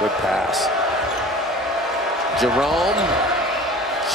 Good pass. Jerome.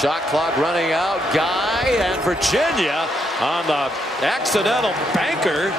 Shot clock running out. Guy and Virginia on the accidental banker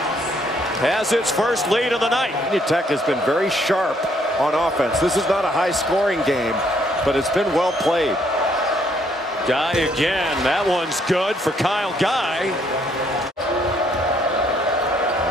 has its first lead of the night. Virginia Tech has been very sharp on offense. This is not a high scoring game, but it's been well played. Guy again. That one's good for Kyle Guy.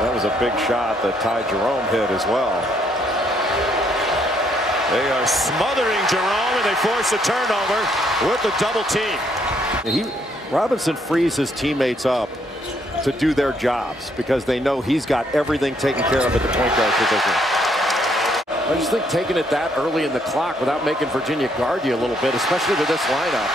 That was a big shot that Ty Jerome hit as well. They are smothering Jerome and they force a turnover with the double team. He Robinson frees his teammates up to do their jobs because they know he's got everything taken care of at the point guard position. I just think taking it that early in the clock without making Virginia guard you a little bit, especially with this lineup.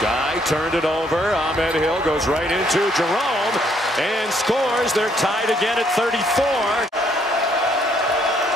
Guy turned it over. Ahmed Hill goes right into Jerome and scores. They're tied again at 34.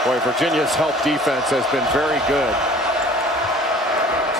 Boy, Virginia's help defense has been very good.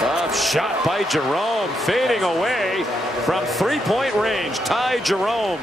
Tough shot by Jerome, fading away from three-point range. Ty Jerome.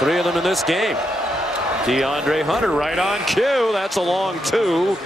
Three of them in this game. DeAndre Hunter right on cue. That's a long two.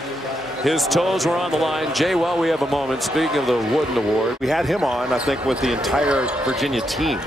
His toes were on the line. Jay, while we have a moment, speaking of the Wooden Award. We had him on, I think, with the entire Virginia team.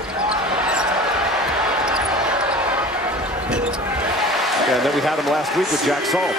And then we had him last week with Jack Salt.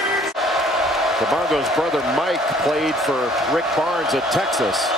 Kabongo's brother Mike played for Rick Barnes at Texas.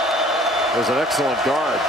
Was an excellent guard.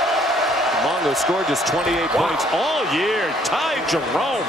Kabongo scored just 28 wow. points all year. Ty Jerome.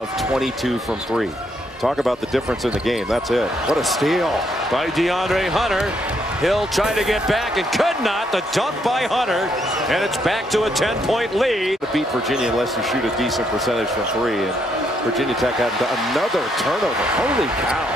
Of 22 from three. Talk about the difference in the game. That's it. What a steal. By DeAndre Hunter. Hill tried to get back and could not. The dunk by Hunter. And it's back to a 10-point lead. To beat Virginia unless you shoot a decent percentage from three. And Virginia Tech had another turnover. Holy cow.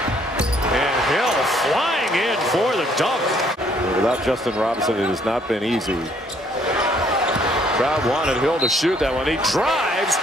And Hill flying in for the dunk. Without Justin Robinson, it has not been easy. Crowd wanted Hill to shoot that one. He drives,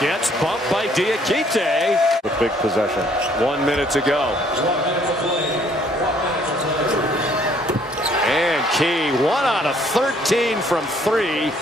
gets bumped by Diakite. A big possession. One minute to go. And Key, one out of 13 from three.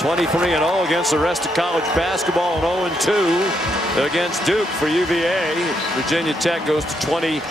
23 and 0 against the rest of college basketball and 0 and 2 against Duke for UVA. Virginia Tech goes to 20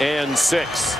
and 6.